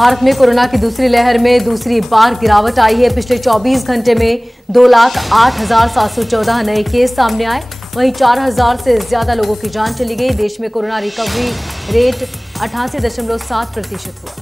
भारत में कोरोना की दूसरी लहर में दूसरी बार गिरावट आई है। पिछले 24 घंटे में दो लाख आठ हज़ार सात सौ चौदह नए केस सामने आए। वहीं चार हज़ार से ज़्यादा लोगों की जान चली गई। देश में कोरोना रिकवरी रेट अठासी दशमलव सात प्रतिशत हुआ।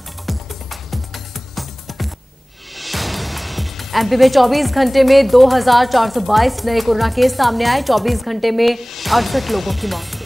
एमपी में 24 घंटे में 2,422 नए कोरोना केस सामने आए। 24 घंटे में अड़सठ लोगों की मौत।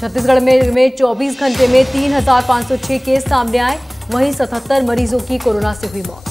छत्तीसगढ़ में, में 24 घंटे में 3,506 केस सामने आए। वहीं 77 मरीजों की कोरोना से हुई मौत।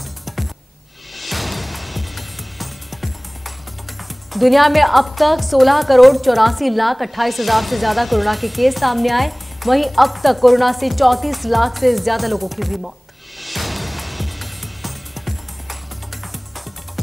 दुनिया में अब तक 16 करोड़ चौरासी लाख अट्ठाईस हज़ार से ज़्यादा कोरोना के केस सामने आए। वहीं अब तक कोरोना से 34 लाख से ज़्यादा लोगों की हुई मौत।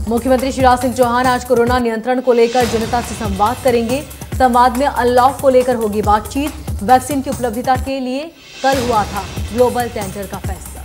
मुख्यमंत्री शिवराज सिंह चौहान आज कोरोना नियंत्रण को लेकर जनता से संवाद करेंगे। संवाद में अनलॉक को लेकर होगी बातचीत। वैक्सीन की उपलब्धता के लिए कल हुआ था ग्लोबल टेंडर का फैसला।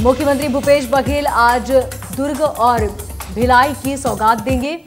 मुख्यमंत्री भूपेश बघेल आज दुर्ग और भिलाई की सौगात देंगे।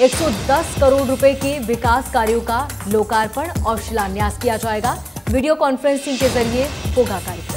110 करोड़ रुपए के विकास कार्यों का लोकार्पण और शिलान्यास किया जाएगा। वीडियो कॉन्फ्रेंसिंग के ज़रिए होगा कार्यक्रम।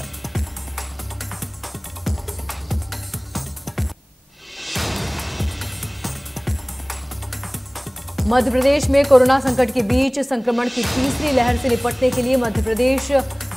मध्य प्रदेश में कोरोना संकट के बीच संक्रमण की तीसरी लहर से निपटने के लिए मध्य प्रदेश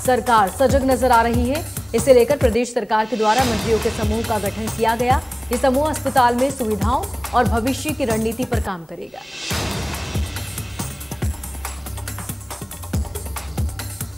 सरकार सजग नज़र आ रही है। इसे लेकर प्रदेश सरकार के द्वारा मंत्रियों के समूह का गठन किया गया। ये समूह अस्पताल में सुविधाओं और भविष्य की रणनीति पर काम करेगा।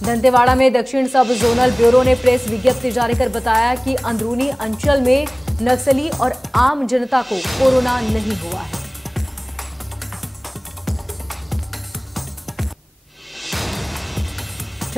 दंतेवाड़ा में दक्षिण सब जोनल ब्यूरो ने प्रेस विज्ञप्ति जारी कर बताया कि अंदरूनी अंचल में नक्सली और आम जनता को कोरोना नहीं हुआ है।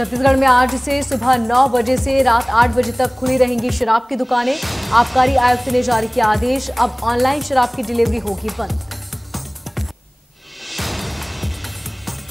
छत्तीसगढ़ में आज से सुबह 9 बजे से रात 8 बजे तक खुली रहेंगी शराब की दुकानें। आबकारी आयुक्त ने जारी किया आदेश। अब ऑनलाइन शराब की डिलीवरी होगी बंद।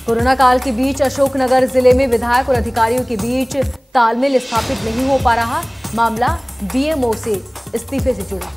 कोरोना काल के बीच अशोकनगर ज़िले में विधायक और अधिकारियों के बीच तालमेल स्थापित नहीं हो पा रहा। मामला बीएमओ से इस्तीफे से जुड़ा।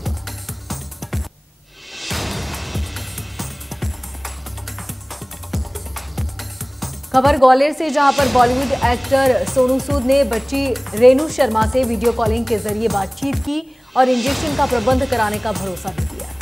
खबर ग्वालियर से, जहाँ पर बॉलीवुड एक्टर सोनू सूद ने बच्ची रेणु शर्मा से वीडियो कॉलिंग के ज़रिए बातचीत की और इंजेक्शन का प्रबंध कराने का भरोसा भी दिया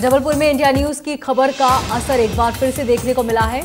जबलपुर में इंडिया न्यूज़ की खबर का असर एक बार फिर से देखने को मिला है,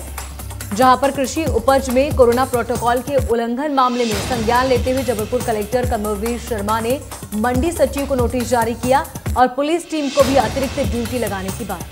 जहाँ पर कृषि उपज में कोरोना प्रोटोकॉल के उल्लंघन मामले में संज्ञान लेते हुए जबलपुर कलेक्टर कमलवीर शर्मा ने मंडी सचिव को नोटिस जारी किया और पुलिस टीम को भी अतिरिक्त ड्यूटी लगाने की बात।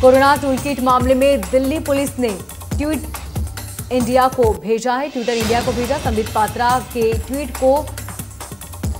कोरोना टूलकिट मामले में दिल्ली पुलिस ने ट्वीट इंडिया को भेजा है। ट्विटर इंडिया को भेजा। संबित पात्रा के ट्वीट को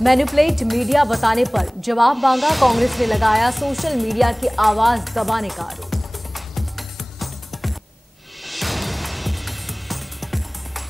मैनिपुलेट मीडिया बताने पर जवाब मांगा। कांग्रेस ने लगाया सोशल मीडिया की आवाज़ दबाने का आरोप।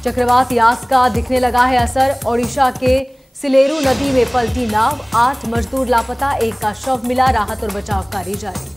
चक्रवात यास का दिखने लगा है असर। ओडिशा के सिलेरू नदी में पलटी नाव। आठ मजदूर लापता, एक का शव मिला, राहत और बचाव कार्य जारी।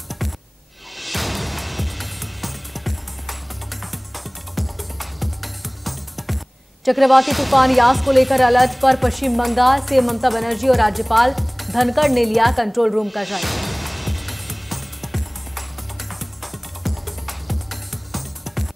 चक्रवाती तूफ़ान यास को लेकर अलर्ट पर पश्चिम बंगाल से ममता बनर्जी और राज्यपाल धनखड़ ने लिया कंट्रोल रूम का जायजा।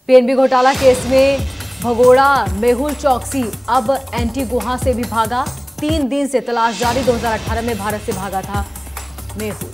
पीएनबी घोटाला केस में भगोड़ा, मेहुल चौकसी, अब एंटी गुहा से भी भागा। तीन दिन से तलाश जारी 2018 में भारत से भागा था मेहुल।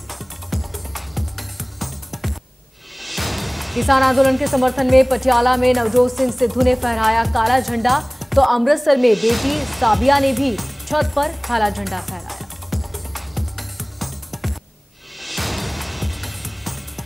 किसान आंदोलन के समर्थन में पटियाला में नवजोत सिंह सिद्धू ने फहराया काला झंडा तो अमृतसर में बेटी साबिया ने भी छत पर काला झंडा फहराया।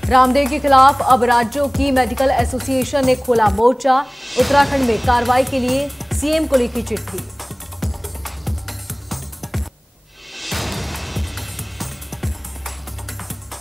रामदेव के खिलाफ अब राज्यों की मेडिकल एसोसिएशन ने खोला मोर्चा। उत्तराखंड में कार्रवाई के लिए सीएम को लिखी चिट्ठी।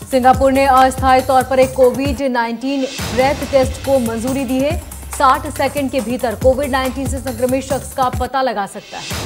सिंगापुर ने अस्थायी तौर पर एक कोविड 19 ब्रेथ टेस्ट को मंजूरी दी है। 60 सेकंड के भीतर कोविड 19 से संक्रमित शख्स का पता लगा सकता है।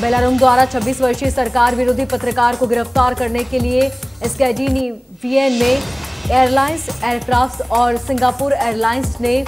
बेलारूम द्वारा 26 वर्षीय सरकार विरोधी पत्रकार को गिरफ़्तार करने के लिए स्कैडिनेवियन में एयरलाइंस एयरक्राफ्ट और सिंगापुर एयरलाइंस ने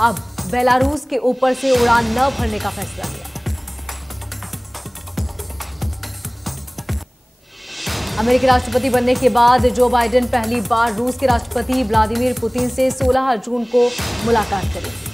अब बेलारूस के ऊपर से उड़ान न भरने का फैसला लिया अमेरिकी राष्ट्रपति बनने के बाद जो बाइडेन पहली बार रूस के राष्ट्रपति व्लादिमीर पुतिन से 16 जून को मुलाकात करेंगे।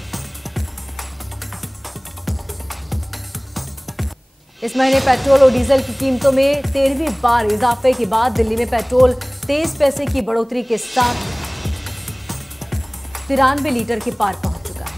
इस महीने पेट्रोल और डीजल की कीमतों में तेरहवीं बार इजाफे के बाद दिल्ली में पेट्रोल तेईस पैसे की बढ़ोतरी के साथ तिरानवे लीटर के पार पहुँच चुका है।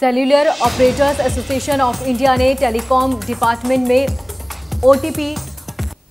Cellular operators association of India ने टेलीकॉम डिपार्टमेंट में ओटीपी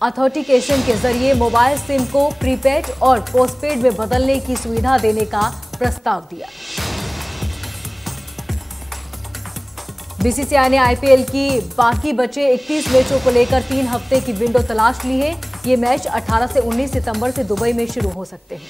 अथॉरिटिकेशन के ज़रिए मोबाइल सिम को प्रीपेड और पोस्टपेड में बदलने की सुविधा देने का प्रस्ताव दिया। बीसीसीआई ने आईपीएल की बाकी बचे 31 मैचों को लेकर तीन हफ़्ते की विंडो तलाश ली है। ये मैच 18 से 19 सितंबर से दुबई में शुरू हो सकते हैं।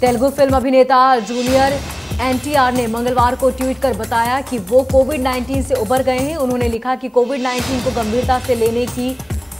तेलुगु फ़िल्म अभिनेता जूनियर एनटीआर ने मंगलवार को ट्वीट कर बताया कि वो कोविड 19 से उबर गए हैं। उन्होंने लिखा कि कोविड 19 को गंभीरता से लेने की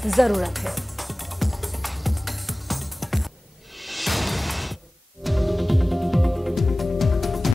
ज़रूरत है।